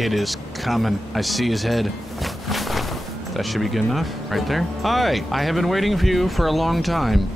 It is coming. I see his head. That should be good enough, right there. Hi, I have been waiting for you for a long time.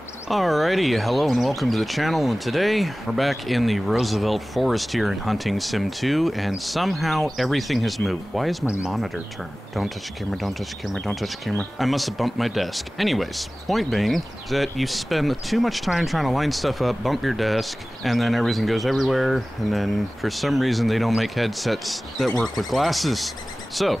Alrighty, hello and welcome to the channel, and today we're back in the Roosevelt Forest here in Hunting Sim 2, and somehow everything has moved. Why is my monitor turned? Don't touch the camera, don't touch the camera, don't touch the camera. I must have bumped my desk. Anyways, point being that you spend too much time trying to line stuff up, bump your desk, and then everything goes everywhere, and then for some reason they don't make headsets that work with glasses. So,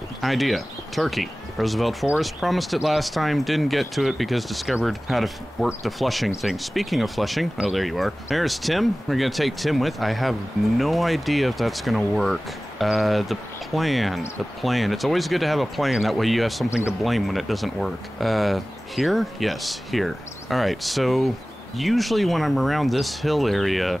idea, turkey. Roosevelt Forest promised it last time, didn't get to it because discovered how to work the flushing thing. Speaking of flushing, oh, there you are. There's Tim. We're gonna take Tim with. I have no idea if that's gonna work. Uh, the plan, the plan. It's always good to have a plan. That way you have something to blame when it doesn't work. Uh, here? Yes, here. All right, so usually when I'm around this hill area,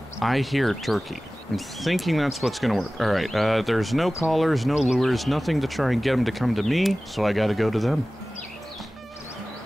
I hear turkey. I'm thinking that's what's gonna work. All right, uh, there's no callers, no lures, nothing to try and get them to come to me, so I gotta go to them.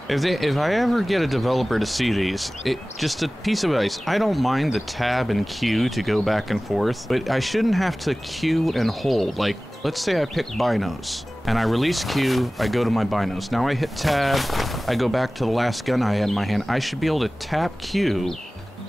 If they, if I ever get a developer to see these, it just a piece of advice. I don't mind the tab and Q to go back and forth, but I shouldn't have to Q and hold. Like, let's say I pick binos, and I release Q, I go to my binos. Now I hit tab, I go back to the last gun I had in my hand. I should be able to tap Q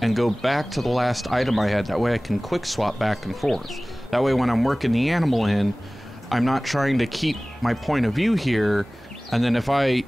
and go back to the last item I had. That way I can quick swap back and forth. That way when I'm working the animal in, I'm not trying to keep my point of view here, and then if I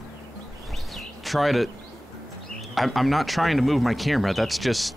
try to... I'm, I'm not trying to move my camera, that's just...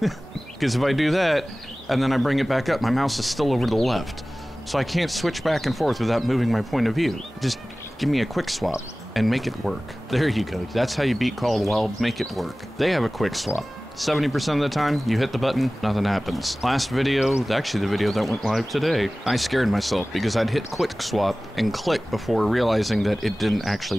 Because if I do that, and then I bring it back up, my mouse is still over to the left. So I can't switch back and forth without moving my point of view. Just give me a quick swap and make it work. There you go. That's how you beat Call of the Wild, make it work. They have a quick swap. 70% of the time, you hit the button, nothing happens. Last video, actually the video that went live today, I scared myself because I'd hit quick swap and click before realizing that it didn't actually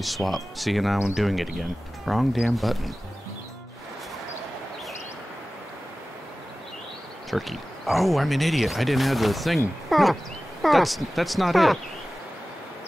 swap. See, now I'm doing it again. Wrong damn button. Turkey. Oh, I'm an idiot. I didn't have the thing. No, that's, that's not it.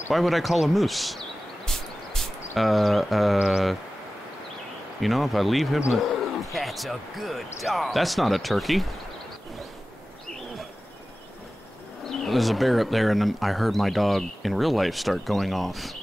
Why would I call a moose? Uh, uh... You know, if I leave him the... That's a good dog. That's not a turkey. There's a bear up there, and I heard my dog in real life start going off.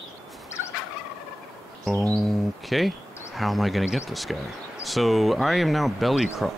Okay. How am I going to get this guy? So I am now belly crawl,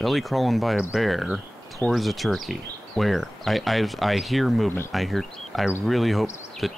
belly crawling by a bear towards a turkey. Where? I, I I hear movement. I hear. I really hope the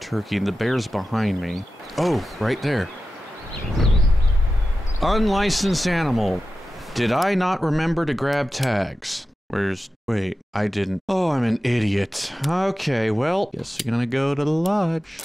turkey and the bear's behind me. Oh, right there. Unlicensed animal. Did I not remember to grab tags? Where's... Wait, I didn't. Oh, I'm an idiot. Okay, well, guess you're gonna go to the lodge.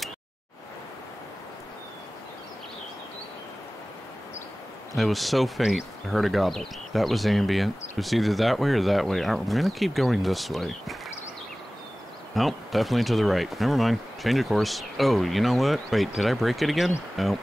It was so faint, I heard a gobble. That was ambient. It was either that way or that way. I'm gonna keep going this way. Nope, definitely to the right. Never mind. Change of course. Oh, you know what? Wait, did I break it again? Nope.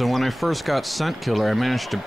So when I first got Scent Killer, I managed to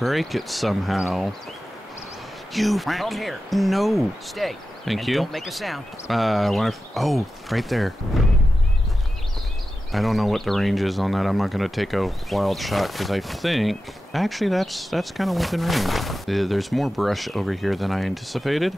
break it somehow. You Come here. no. Stay. Thank and you. Don't make a sound. Uh, when I f oh, right there. I don't know what the range is on that. I'm not gonna take a wild shot because I think actually that's that's kind of within range. Uh, There's more brush over here than I anticipated.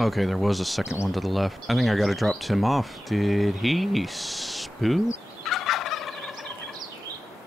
Okay, there was a second one to the left. I think I gotta drop Tim off. Did he spook?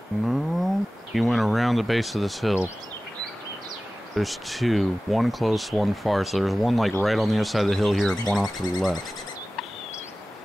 No. He went around the base of this hill. There's two. One close, one far. So there's one like right on the other side of the hill here and one off to the left.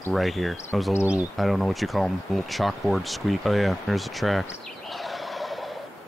Right here. That was a little, I don't know what you call them, little chalkboard squeak. Oh yeah, there's the track.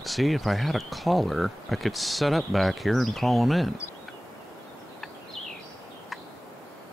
See, if I had a caller, I could set up back here and call him in.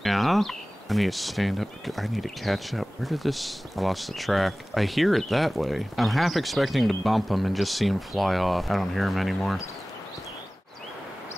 Yeah? I need to stand up. I need to catch up. Where did this... I lost the track. I hear it that way. I'm half expecting to bump him and just see him fly off. I don't hear him anymore.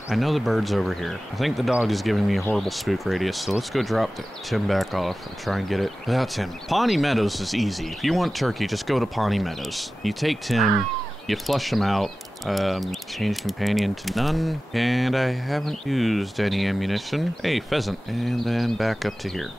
I know the bird's over here. I think the dog is giving me a horrible spook radius, so let's go drop Tim back off and try and get it without Tim. Pawnee Meadows is easy. If you want turkey, just go to Pawnee Meadows. You take Tim, you flush him out, um, change companion to none, and I haven't used any ammunition. Hey, pheasant, and then back up to here.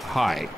Hi.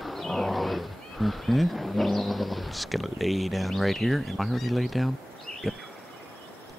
Mm-hmm. Just gonna lay down right here. Am I already laid down? Yep.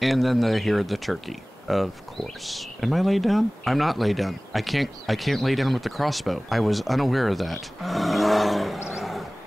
And then the here the turkey. Of course. Am I laid down? I'm not laid down. I can't I can't lay down with the crossbow. I was unaware of that.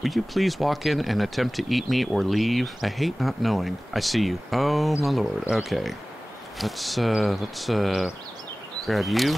Will you please walk in and attempt to eat me or leave? I hate not knowing. I see you. Oh my lord. Okay. Let's uh let's uh grab you.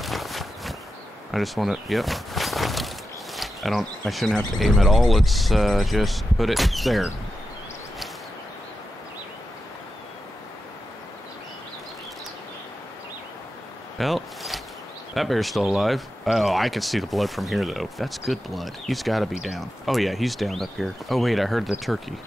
I just want to yep. I don't I shouldn't have to aim at all. Let's uh just put it there. Well, that bear's still alive. Oh, I can see the blood from here, though. That's good blood. He's got to be down. Oh, yeah, he's down up here. Oh, wait, I heard the turkey.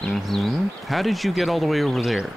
Mm-hmm. How did you get all the way over there?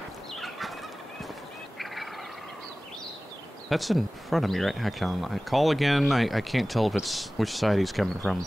That's in front of me, right? I can I call again. I, I can't tell if it's which side he's coming from.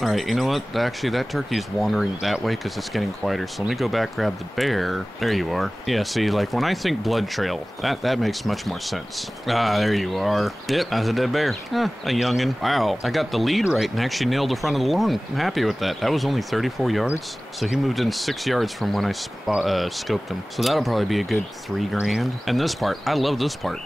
All right, you know what? Actually, that turkey's wandering that way because it's getting quieter. So let me go back, grab the bear. There you are. Yeah, see, like when I think blood trail, that that makes much more sense. Ah, there you are. Yep, that's a dead bear. Huh, a youngin. Wow, I got the lead right and actually nailed the front of the lung. I'm happy with that. That was only 34 yards. So he moved in six yards from when I spot, uh, scoped him. So that'll probably be a good three grand. And this part, I love this part.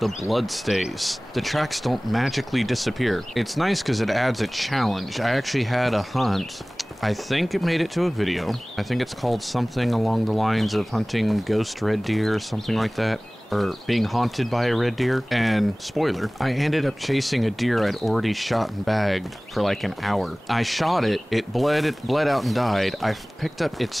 The blood stays. The tracks don't magically disappear. It's nice because it adds a challenge. I actually had a hunt. I think it made it to a video. I think it's called something along the lines of hunting ghost red deer or something like that or being haunted by a red deer. And spoiler, I ended up chasing a deer I'd already shot and bagged for like an hour. I shot it, it bled, it bled out and died. I picked up its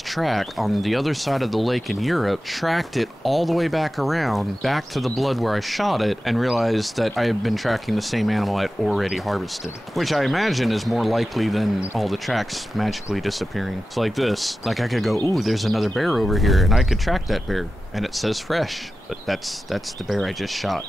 track on the other side of the lake in Europe, tracked it all the way back around, back to the blood where I shot it, and realized that I had been tracking the same animal I'd already harvested. Which I imagine is more likely than all the tracks magically disappearing. It's like this. Like I could go, ooh, there's another bear over here, and I could track that bear and it says fresh, but that's that's the bear I just shot.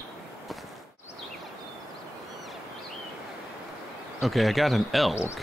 Okay, I got an elk.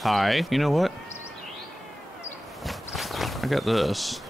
Hi, you know what? I got this.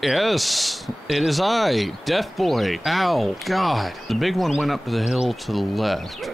Yes, it is I, Deaf Boy. Ow, God. The big one went up to the hill to the left.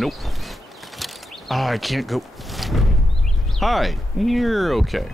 Nope. Oh, I can't go. Hi, you're okay.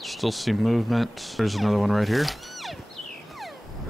Still see movement. There's another one right here.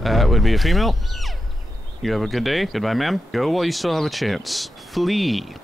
That would be a female. You have a good day. Goodbye, ma'am. Go while you still have a chance. Flee.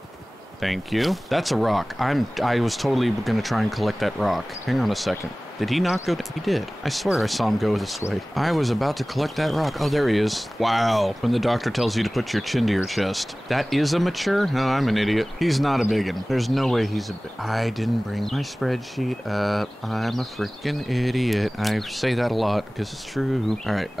Thank you. That's a rock. I'm. I was totally gonna try and collect that rock. Hang on a second. Did he not go? He did. I swear I saw him go this way. I was about to collect that rock. Oh, there he is. Wow. When the doctor tells you to put your chin to your chest. That is a mature? No, I'm an idiot. He's not a biggin. There's no way he's a big... I didn't bring my spreadsheet up. I'm a freaking idiot. I say that a lot because it's true. All right.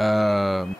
Um...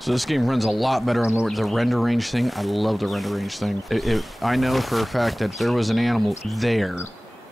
So this game runs a lot better on the render range thing. I love the render range thing. It, it, I know for a fact that there was an animal there,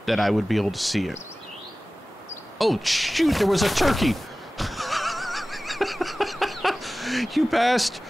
that I would be able to see it. Oh, shoot, there was a turkey. you passed.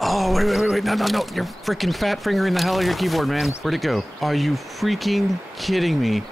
Oh, wait, wait, wait, wait. No, no, no. You're freaking fat fingering the hell out of your keyboard, man. Where'd it go? Are you freaking kidding me?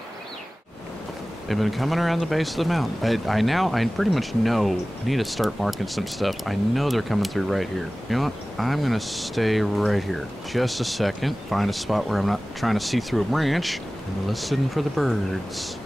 They've been coming around the base of the mountain. I, I now, I pretty much know. I need to start marking some stuff. I know they're coming through right here. You know what? I'm going to stay right here. Just a second. Find a spot where I'm not trying to see through a branch. And listen for the birds.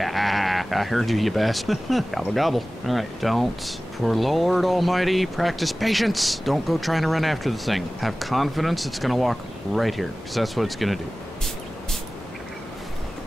Ah, I heard you, you bastard. gobble, gobble. All right, don't. For Lord Almighty, practice patience. Don't go trying to run after the thing. Have confidence it's going to walk right here, because that's what it's going to do.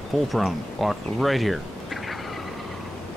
Full prone. Walk right here.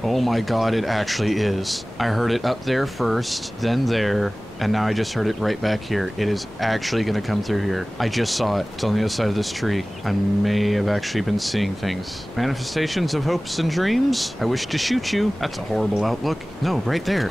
Oh my god, it actually is. I heard it up there first, then there, and now I just heard it right back here. It is actually going to come through here. I just saw it. It's on the other side of this tree. I may have actually been seeing things. Manifestations of hopes and dreams? I wish to shoot you. That's a horrible outlook. No, right there.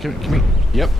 Come, here. Yep.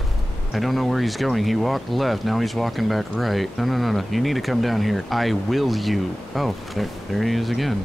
I don't know where he's going. He walked left. Now he's walking back right. No, no, no, no. You need to come down here. I will you. Oh, there, there he is again.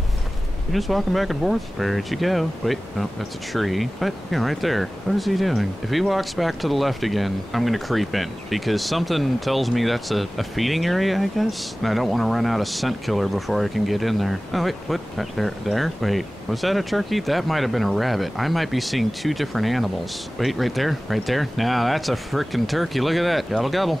'Cause I swear I saw him go this way. I, I know they're coming through right here. there he is again. I will you. Oh, there, there he is again. I will you. Oh, there, there he is again. I will you. Oh, there he is again. I will you. Oh, there he is again. I will you. Oh, there, there he is again. You just walking back and forth? Where'd you go? Wait, no, that's a tree. What? Yeah, right there. What is he doing? If he walks back to the left again, I'm gonna creep in because something tells me that's a, a feeding area, I guess. And I don't want to run out of scent killer before I can get in there. Oh wait, what? Uh, there, there. Wait, was that a turkey? That might have been a rabbit. I might be seeing two different animals. Wait, right there, right there. Now that's a frickin' turkey. Look at that. Gobble gobble.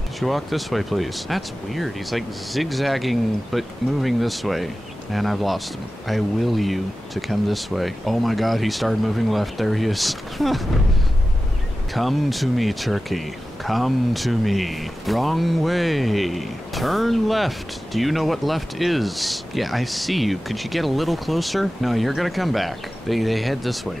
You walk this way, please? That's weird. He's like zigzagging, but moving this way. And I've lost him. I will you to come this way. Oh my god, he started moving left. There he is. come to me, turkey. Come to me. Wrong way. Turn left. Do you know what left is? Yeah, I see you. Could you get a little closer? No, you're gonna come back. They, they head this way,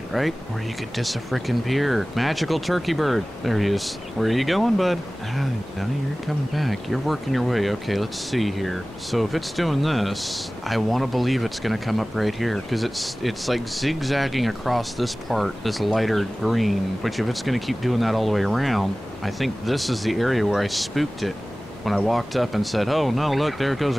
right? Or you could dis a frickin' pier. Magical turkey bird. There he is. Where are you going, bud? Ah, no, you're coming back. You're working your way. Okay, let's see here. So if it's doing this, I want to believe it's gonna come up right here because it's it's like zigzagging across this part, this lighter green. Which if it's gonna keep doing that all the way around, I think this is the area where I spooked it when I walked up and said, oh no, look, there it goes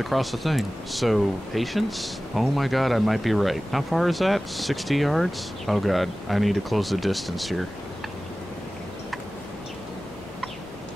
across the thing. So, patience? Oh my god, I might be right. How far is that? 60 yards? Oh god, I need to close the distance here.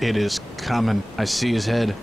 It is coming. I see his head.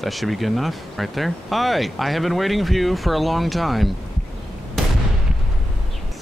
That should be good enough. Right there. Hi! I have been waiting for you for a long time.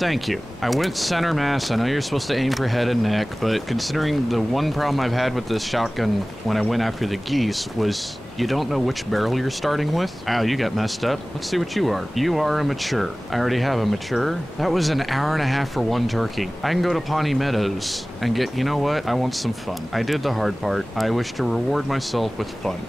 Thank you. I went center mass. I know you're supposed to aim for head and neck, but considering the one problem I've had with this shotgun when I went after the geese was you don't know which barrel you're starting with. Ow, you got messed up. Let's see what you are. You are a mature. I already have a mature. That was an hour and a half for one turkey. I can go to Pawnee Meadows and get, you know what? I want some fun. I did the hard part. I wish to reward myself with fun.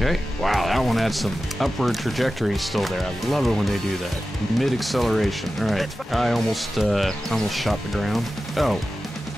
Okay. Wow, that one had some upward trajectory still there. I love it when they do that. Mid acceleration. All right. I almost uh almost shot the ground. Oh.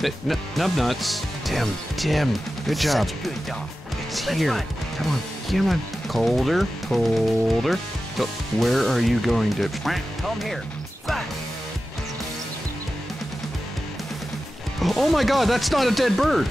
N- nub nuts. Tim, Tim. Good job. Such a good dog. It's here. Come on. Come on. Colder. Colder. So, where are you going to? Come here. Fine. Oh my god, that's not a dead bird.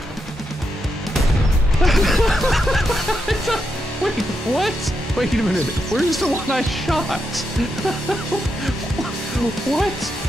Wait, what? Wait a minute. Where's the one I shot? what?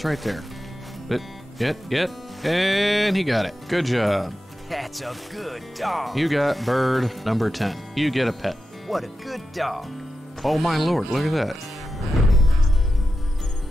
It's right there. It, it, it, and he got it. Good job. That's a good dog. You got bird number 10. You get a pet. What a good dog. Oh my lord, look at that.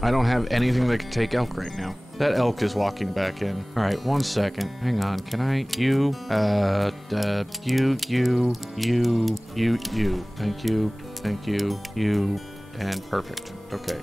I don't have anything that can take elk right now. That elk is walking back in. All right, one second. Hang on. Can I? You, uh, uh, you, you, you, you, you. Thank you, thank you, you, and perfect. Okay.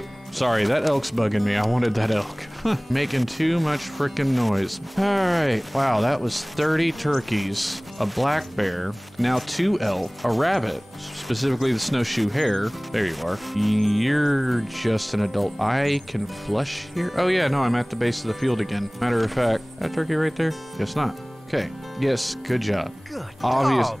Sorry, that elk's bugging me. I wanted that elk. Making too much freaking noise. All right. Wow, that was 30 turkeys, a black bear, now two elk, a rabbit, specifically the snowshoe hare. There you are. You're just an adult. I can flush here. Oh, yeah, no, I'm at the base of the field again. Matter of fact, that turkey right there? Guess not. Okay. Yes, good job. Good Obvious- dog.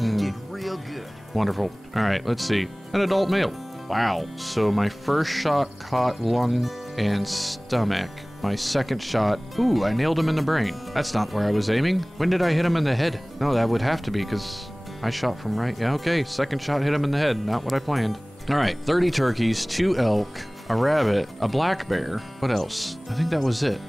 You did real good. Hmm, wonderful. All right, let's see. An adult male. Wow. So my first shot caught lung and stomach. My second shot, ooh, I nailed him in the brain. That's not where I was aiming. When did I hit him in the head? No, that would have to be because I shot from right. Yeah, okay. Second shot hit him in the head. Not what I planned. All right, 30 turkeys, two elk, a rabbit, a black bear. What else? I think that was it.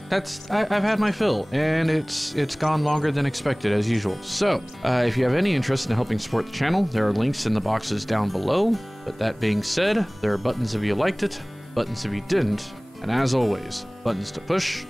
That's I, I've had my fill, and it's it's gone longer than expected as usual. So, uh, if you have any interest in helping support the channel, there are links in the boxes down below. But that being said, there are buttons if you liked it, buttons if you didn't, and as always, buttons to push.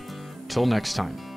Till next time.